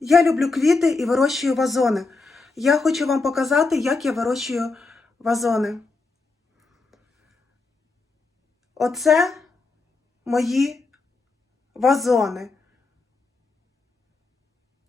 Я люблю квіти і вирощую вазони. Я хочу вам показати, як я вирощую вазони. Оце мої вазони.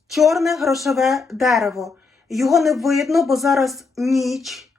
Чорне грошове дерево. Його не видно, бо зараз ніч.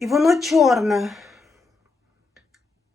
І воно чорне.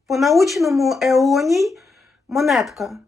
По научному еоній монетка.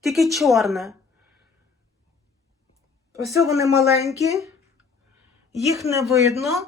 Тільки чорне. Ось вони маленькі, їх не видно,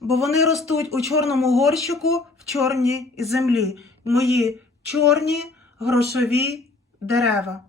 бо вони ростуть у чорному горщику в чорній землі. Мої чорні грошові дерева.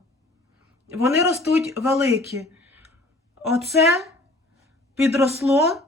Вони ростуть великі. Оце підросло,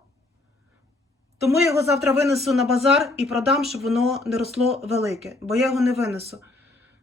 тому я його завтра винесу на базар і продам, щоб воно не росло велике, бо я його не винесу.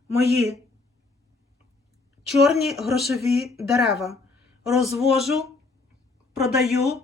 Мої чорні грошові дерева розвожу, продаю,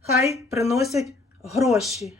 хай приносять гроші.